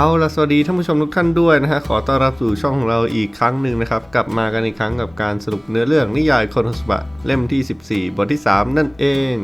เอาละสวัสดีท่านผู้ชมทุกท่านด้วยนะฮะขอต้อนรับสู่ช่องของเราอีกครั้งหนึ่งนะครับ กลับมากันอีกครั้งกับการสรุปเนื้อเรื่องนิยายคนทสบะเล่มที่ 14 บทที่ 3 นั่นเอง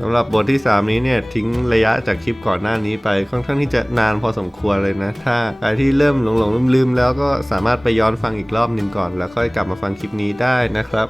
สำหรับบทที่ 3 นี้เนี่ยทิ้งระยะจากคลิปก่อนหน้านี้ไปค่อนข้างที่จะนานพอสมควรเลยนะ ถ้าใครที่เริ่มหลงหลงลืมลืมๆแล้วก็สามารถไปย้อนฟังอีกรอบหนึ่งก่อน แล้วค่อยกลับมาฟังคลิปนี้ได้นะครับ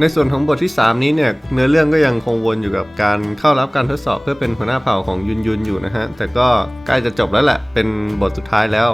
ในส่วนของบทที่ 3 นี้เนี่ยเนื้อเรื่องก็ยังคงวนอยู่กับการเข้ารับการทดสอบเพื่อเป็นหัวหน้าเผ่าของยุนยุนอยู่นะฮะ แต่ก็ใกล้จะจบแล้วแหละ เป็นบทสุดท้ายแล้ว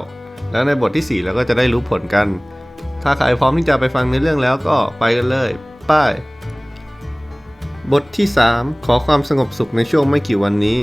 แล้วในบทที่ 4 เราก็จะได้รู้ผลกัน ถ้าใครพร้อมที่จะไปฟังในอเรื่องแล้วก็ไปกันเลย ป้าย บทที่ 3 ขอความสงบสุขในช่วงไม่กี่วันนี้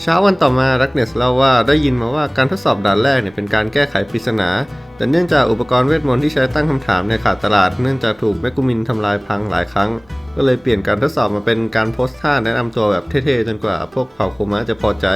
เช้าวันต่อมารักเนสเล่าว่าได้ยินมาว่าการทดสอบด่านแรกเนี่ยเป็นการแก้ไขปริศนา แต่เนื่องจากอุปกรณ์เวทมนต์ที่ใช้ตั้งคำถามเนี่ยขาดตลาดเนื่องจากถูกแมกกุมินทำลายพังหลายครั้ง ก็เลยเปลี่ยนการทดสอบมาเป็นการโพสท่าแนะนำตัวแบบเท่ๆจนกว่าพวกเผ่าโคมะจะพอใจ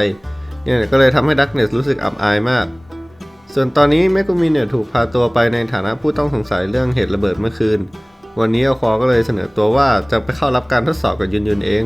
เนี่ยก็เลยทำให้ดักเนสรู้สึกอับอายมาก ส่วนตอนนี้แมกกุมินเนี่ยถูกพาตัวไปในฐานะผู้ต้องสงสัยเรื่องเหตุระเบิดเมื่อคืน วันนี้อคอก็เลยเสนอตัวว่าจะไปเข้ารับการทดสอบกับยุนยุนเอง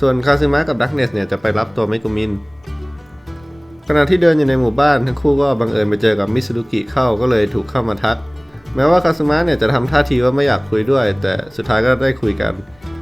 ส่วนคาซึมะกับดักเนสเนี่ยจะไปรับตัวแมกกุมิน ขณะที่เดินอยู่ในหมู่บ้านทั้งคู่ก็บังเอิญไปเจอกับมิสุรุกิเข้าก็เลยถูกเข้ามาทัก แม้ว่าคาซึมะเนี่ยจะทำท่าทีว่าไม่อยากคุยด้วย แต่สุดท้ายก็ได้คุยกัน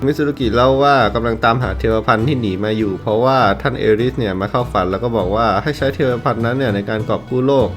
มิสุรุกิเล่าว่ากำลังตามหาเทวพันธ์ที่หนีมาอยู่ เพราะว่าท่านเอริสเนี่ยมาเข้าฝันแล้วก็บอกว่าให้ใช้เทวพันธ์นั้นเนี่ยในการกอบกู้โลก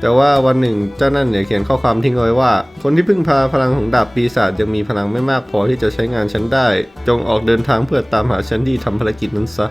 แต่ว่าวันหนึ่งเจ้านั่นเนี่ยเขียนข้อความทิ้งไว้ว่า คนที่พึ่งพาพลังของดาบปีศาจยังมีพลังไม่มากพอที่จะใช้งานฉันได้ จงออกเดินทางเพื่อตามหาฉันที่ทำภารกิจนั้นซะ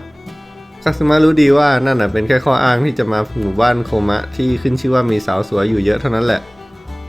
คาสมารู้ดีว่านั่นน่ะเป็นแค่ข้ออ้างที่จะมาหมู่บ้านโคมะที่ขึ้นชื่อว่ามีสาวสวยอยู่เยอะเท่านั้นแหละ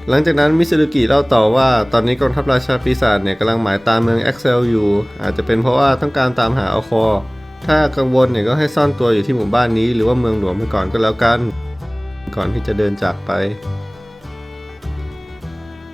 หลังจากนั้นมิซูรุกิเล่าต่อว่าตอนนี้กองทัพราชาปีศาจเนี่ยกำลังหมายตามเมืองเอ็กเซลอยู่อาจจะเป็นเพราะว่าต้องการตามหาอาคอถ้ากังวลเนี่ยก็ให้ซ่อนตัวอยู่ที่หมู่บ้านนี้ หรือว่าเมืองหลวงไปก่อนก็แล้วกัน ก่อนที่จะเดินจากไป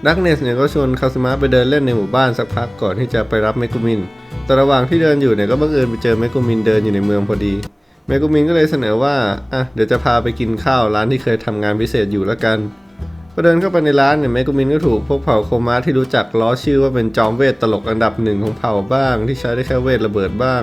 ดักเนสเนี่ยก็ชวนคาสมาไปเดินเล่นในหมู่บ้านสักพักก่อนที่จะไปรับเมกุมิน แต่ระหว่างที่เดินอยู่เนี่ยก็บังเอิญไปเจอเมกุมินเดินอยู่ในเมืองพอดี เมกุมินก็เลยเสนอว่า อะ เดี๋ยวจะพาไปกินข้าวร้านที่เคยทำงานพิเศษอยู่แล้วกัน พอเดินเข้าไปในร้านเนี่ยเมกุมินก็ถูกพวกเผ่าโคมาที่รู้จักล้อชื่อว่าเป็นจอมเวทตลกอันดับหนึ่งของเผ่าบ้าง ที่ใช้ได้แค่เวทระเบิดบ้าง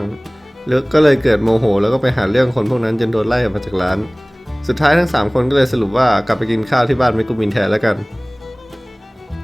แล้วก็เลยเกิดโมโห แล้วก็ไปหาเรื่องคนพวกนั้นจนโดนไล่ออกมาจากร้าน สุดท้ายทั้งสามคนก็เลยสรุปว่ากลับไปกินข้าวที่บ้านเมกุมินแทนแล้วกัน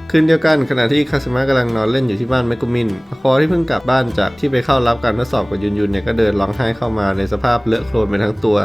คืนเดียวกันขณะที่คาสมะกำลังนอนเล่นอยู่ที่บ้านแมกกุมินอคอที่เพิ่งกลับบ้านจากที่ไปเข้ารับการทดสอบกับยุนยุนเนี่ยก็เดินร้องไห้เข้ามาในสภาพเลอะโคลนไปทั้งตัว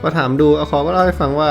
พอถามดูอคอก็เล่าให้ฟังว่า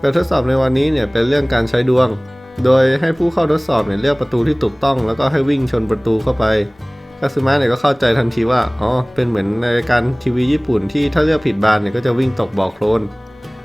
แบบทดสอบในวันนี้เนี่ยเป็นเรื่องการใช้ดวง โดยให้ผู้เข้าทดสอบเนี่ยเลือกประตูที่ถูกต้อง แล้วก็ให้วิ่งชนประตูเข้าไปคาสมะเนี่ยก็เข้าใจทันทีว่าอ๋อเป็นเหมือนในรายการทีวีญี่ปุ่นที่ถ้าเลือกผิดบานเนี่ยก็จะวิ่งตกบ่อโคลน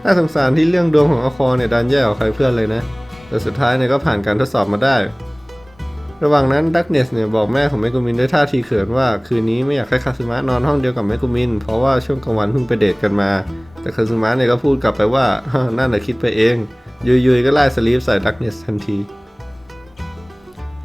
น่าสงสารที่เรื่องดวงของอคอเนี่ยดันแย่กว่าใครเพื่อนเลยนะ แต่สุดท้ายเนี่ยก็ผ่านการทดสอบมาได้ ระหว่างนั้นดักเนสเนี่ยบอกแม่ของเมกุมินด้วยท่าทีเขินว่าคืนนี้ไม่อยากให้คาซึมะนอนห้องเดียวกับเมกุมิน เพราะว่าช่วงกลางวันเพิ่งไปเดทกันมา แต่คาซึมะเนี่ยก็พูดกลับไปว่านั่นน่ะคิดไปเอง ยุยๆก็ไล่สลีฟใส่ดักเนสทันที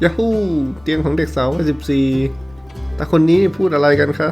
ยาฮูเตียงของเด็กสาววัยสิบสี่แต่คนนี้พูดอะไรกันคะ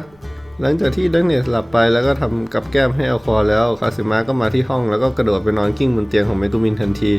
หลังจากที่ดักเนสหลับไปแล้วก็ทำกับแก้มให้อาคอแล้วคาซึมะก็มาที่ห้องแล้วก็กระโดดไปนอนกิ้งบนเตียงของเมกุมินทันที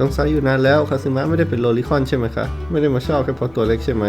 สงสัยอยู่นานแล้วคาซึมะไม่ได้เป็นโลลิคอนใช่ไหมคะ ไม่ได้มาชอบแค่เพราะตัวเล็กใช่ไหม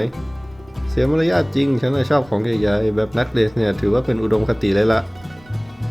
เสียมารยาทจริง ฉันน่ะชอบของใหญ่ๆแบบนักเดสเนี่ยถือว่าเป็นอุดมคติเลยละ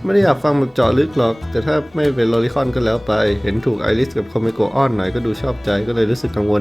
ไม่ได้อยากฟังแบบเจาะลึกหรอก แต่ถ้าไม่เป็นโลลิคอนก็แล้วไป เห็นถูกไอริสกับคอมเมโกอ้อนหน่อยก็ดูชอบใจก็เลยรู้สึกกังวล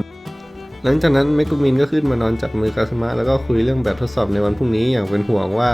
หลังจากนั้นเมกุมินก็ขึ้นมานอนจับมือคาซึมะแล้วก็คุยเรื่องแบบทดสอบในวันพรุ่งนี้อย่างเป็นห่วงว่า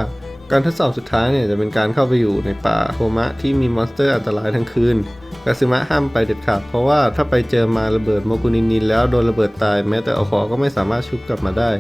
การทดสอบสุดท้ายเนี่ยจะเป็นการเข้าไปอยู่ในป่าโฮมะที่มีมอนสเตอร์อันตรายทั้งคืนกาซึมะห้ามไปเด็ดขาดเพราะว่าถ้าไปเจอมาระเบิดโมกุนินนินแล้วโดนระเบิดตายแม้แต่อคอก็ไม่สามารถชุบกลับมาได้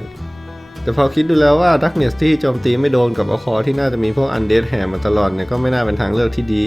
แต่พอคิดดูแล้วว่าดักเนสที่โจมตีไม่โดนกับอคอที่น่าจะมีพวกอันเดดแห่มาตลอดเนี่ยก็ไม่น่าเป็นทางเลือกที่ดี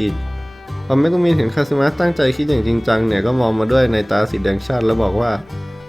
พอเมกุมินเห็นคาซึมะตั้งใจคิดอย่างจริงจังเนี่ยก็มองมาด้วยในตาสีแดงชาติแล้วบอกว่า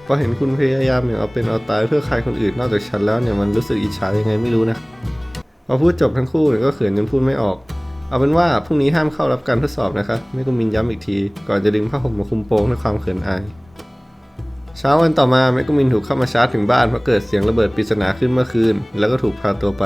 พอเห็นคุณพยายามอย่างเอาเป็นเอาตายเพื่อใครคนอื่นนอกจากฉันแล้วเนี่ยมันรู้สึกอิจฉายังไงไม่รู้นะ พอพูดจบทั้งคู่ก็เขินจนพูดไม่ออก เอาเป็นว่าพรุ่งนี้ห้ามเข้ารับการทดสอบนะคะเมกุมินย้ำอีกที ก่อนจะดึงผ้าห่มมาคลุมโปงด้วยความเขินอาย เช้าวันต่อมาเมกุมินถูกเข้ามาชาร์จถึงบ้านเพราะเกิดเสียงระเบิดปริศนาขึ้นเมื่อคืน แล้วก็ถูกพาตัวไป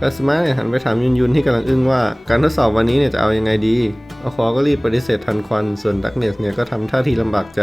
คาสมาเนี่ยหันไปถามยุนยุนที่กำลังอึ้งว่าการทดสอบวันนี้เนี่ยจะเอายังไงดีอคอก็รีบปฏิเสธทันควัน ส่วนดักเนสเนี่ยก็ทำท่าทีลำบากใจ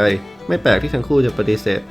ไม่แปลกที่ทั้งคู่จะปฏิเสธ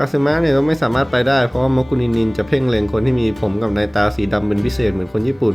คาสมาเนี่ยก็ไม่สามารถไปได้เพราะว่ามกุนินนินจะเพ่งเล็งคนที่มีผมกับในตาสีดำเป็นพิเศษเหมือนคนญี่ปุ่น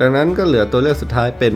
ดังนั้นก็เหลือตัวเลือกสุดท้ายเป็น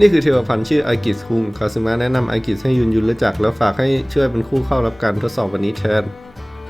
นี่คือเทวพันธ์ชื่อไอกิสคุงคาซึมะแนะนำไอกิสให้ยุนยุนรู้จักแล้วฝากให้ช่วยเป็นคู่เข้ารับการทดสอบวันนี้แทน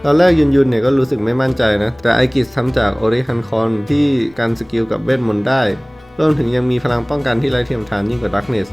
ตอนแรกยุนยุนเนี่ยก็รู้สึกไม่มั่นใจนะ แต่ไอกิสทำจากโอริฮันคอนที่การสกิลกับเวทมนต์ได้รวมถึงยังมีพลังป้องกันที่ไร้เทียมทานยิ่งกว่าดักเนส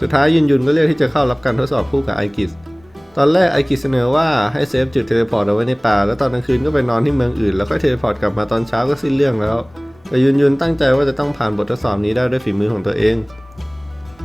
สุดท้ายยุนยุนก็เลือกที่จะเข้ารับการทดสอบคู่กับไอกิส ตอนแรกไอกิสเสนอว่าให้เซฟจุดเทเลพอร์ตเอาไว้ในป่า แล้วตอนกลางคืนก็ไปนอนที่เมืองอื่น แล้วก็เทเลพอร์ตกลับมาตอนเช้าก็สิ้นเรื่องแล้ว แต่ยุนยุนตั้งใจว่าจะต้องผ่านบททดสอบนี้ได้ด้วยฝีมือของตัวเอง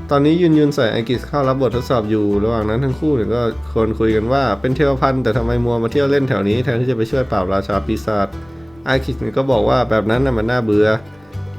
ตอนนี้ยุนยุนใส่ไอกิสเข้ารับบททดสอบอยู่ ระหว่างนั้นทั้งคู่เนี่ยก็คนคุยกันว่าเป็นเทวพันธ์แต่ทำไมมัวมาเที่ยวเล่นแถวนี้แทนที่จะไปช่วยปราบราชาปีศาจไอกิสเนี่ยก็บอกว่าแบบนั้นน่ะมันน่าเบื่อ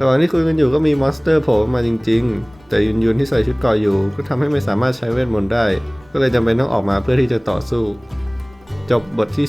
ระหว่างที่คุยกันอยู่ก็มีมอนสเตอร์โผล่มาจริง ๆ แต่ยุนยุนที่ใส่ชุดเกราะอยู่ ก็ทำให้ไม่สามารถใช้เวทมนต์ได้ ก็เลยจำเป็นต้องออกมาเพื่อที่จะต่อสู้ จบบทที่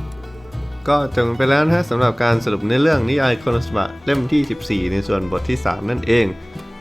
3 ก็จบไปแล้วนะฮะสำหรับการสรุปในเรื่องนิยายโคโนสบะเล่มที่ 14 ในส่วนบทที่ 3 นั่นเอง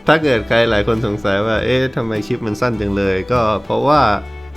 ถ้าเกิดใครหลายคนสงสัยว่า เอ๊ะทำไมคลิปมันสั้นจังเลย ก็เพราะว่า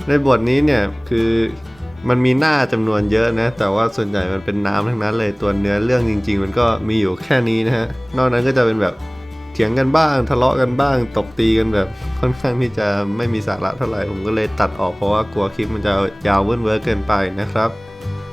ในบทนี้เนี่ยคือมันมีหน้าจำนวนเยอะนะ แต่ว่าส่วนใหญ่มันเป็นน้ำทั้งนั้นเลยตัวเนื้อเรื่องจริง ๆ มันก็มีอยู่แค่นี้นะฮะนอกนั้นก็จะเป็นแบบ ถียงกันบ้าง ทะเลาะกันบ้าง ตบตีกันแบบค่อนข้างที่จะไม่มีสาระเท่าไหร่ ผมก็เลยตัดออกเพราะว่ากลัวคลิปมันจะยาวเวิ้นเว้อเกินไปนะครับ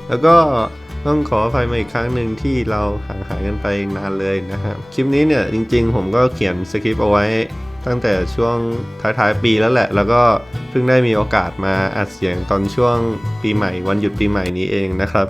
แล้วก็ต้องขออภัยมาอีกครั้งหนึ่งที่เราห่างหายกันไปนานเลยนะครับคลิปนี้เนี่ยจริง ๆ ผมก็เขียนสคริปต์เอาไว้ตั้งแต่ช่วงท้ายๆปีแล้วแหละ แล้วก็เพิ่งได้มีโอกาสมาอัดเสียงตอนช่วงปีใหม่ วันหยุดปีใหม่นี้เองนะครับ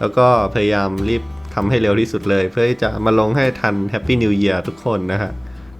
แล้วก็พยายามรีบ ทำให้เร็วที่สุดเลย เพื่อที่จะมาลงให้ทัน Happy New Year ทุกคนนะฮะ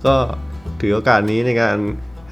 ก็ถือโอกาสนี้ในการ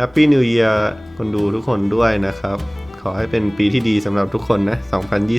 Happy New Year คนดูทุกคนด้วยนะครับ ขอให้เป็นปีที่ดีสำหรับทุกคนนะ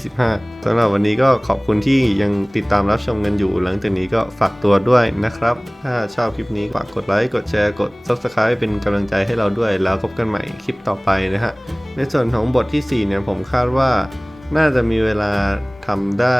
2025สำหรับวันนี้ก็ขอบคุณที่ยังติดตามรับชมกันอยู่ หลังจากนี้ก็ฝากตัวด้วยนะครับ ถ้าชอบคลิปนี้ฝากกดไลค์กดแชร์กด Subscribe เป็นกำลังใจให้เราด้วย แล้วพบกันใหม่คลิปต่อไปนะฮะในส่วนของบทที่ 4 เนี่ยผมคาดว่าน่าจะมีเวลา ทำได้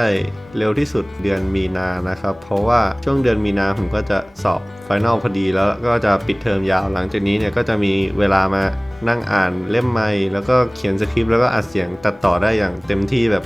เร็วที่สุดเดือนมีนานะครับ เพราะว่าช่วงเดือนมีนาผมก็จะสอบไฟนอลพอดีแล้วก็จะปิดเทอมยาว หลังจากนี้เนี่ยก็จะมีเวลามานั่งอ่านเล่มใหม่แล้วก็เขียนสคริปต์แล้วก็อัดเสียงตัดต่อได้อย่างเต็มที่แบบ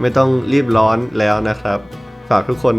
ไม่ต้องรีบร้อนแล้วนะครับ ฝากทุกคน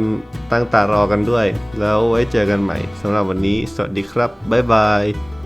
ตั้งตารอกันด้วย แล้วไว้เจอกันใหม่สำหรับวันนี้ สวัสดีครับบ๊ายบาย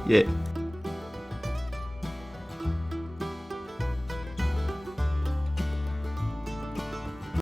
เย้